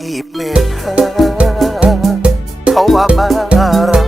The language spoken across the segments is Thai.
จีบแม่ค้าเขาว่าบ้าเรา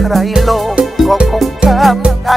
ใครโลกก็คงตามใจ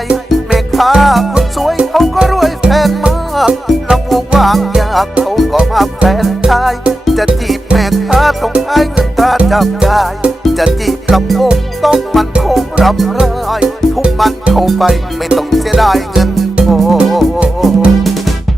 แม่ค้าคนสวยเขาก็รวยแฟนมากลำวงว่างยากเขาก็มาแฟนชายจะจีบแม่ค้าต้องให้เงินตาจับจ่ายจะจีบลำวงต้องมันคงรับรายทุกมันเข้าไปไม่ต้องเสียดายเงินโอ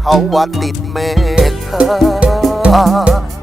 เขาว่าติดแม่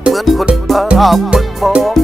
เหมือนคนบ้าคนมอง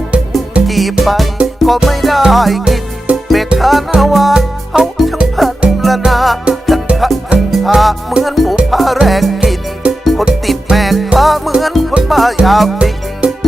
จีบไปก็ไม่ได้กินแม่ค้าหน้าวานเขาทั้งพันละนาทั้งพันทั้งพาเหมือนหมูพาแรกกิน คนติดแม่ค้าเหมือนคนบ้ายาปิด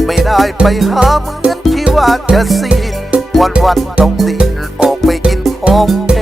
ไม่ได้ไปหาเหมือนที่ว่าจะสิ้นวันวันต้องดิ้นออกไปกินของแพ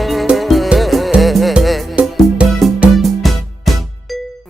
ง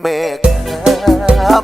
แม่ค้า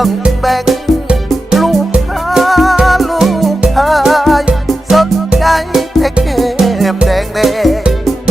แต่องแบ่งลูกค้าลูกชายสนใจแต่เกมแดงแดง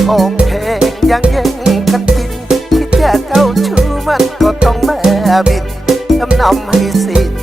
ของแพงยังแย่งกันกินคิดแค่เจ้าชื่อมันก็ต้องแม่บินจำนำให้สิเ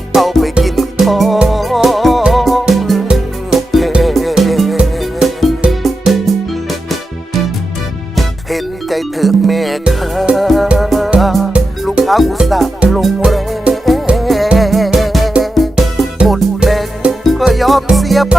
ยอมเสียไป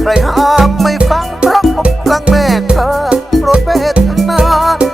ใครห้ามไม่ฟัง เพราะผมกลังแม่ค้าโปรดเวทนา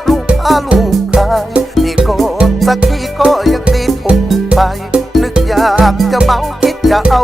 ลูกอาลูกชายนี่ก็สักทีก็ยังดีผมไป นึกอยากจะเมาคิดจะเอา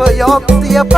ก็ยอมเสียไป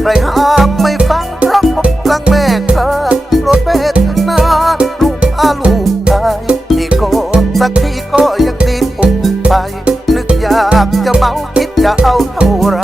ใครห้ามไม่ฟังเพราะผมตั้งแม่เธอโปรถเวทนาลูกอาลูกตายที่โกนสักทีก็ยังดีปุ่ไป นึกอยากจะเมาคิดจะเอาเท่าไร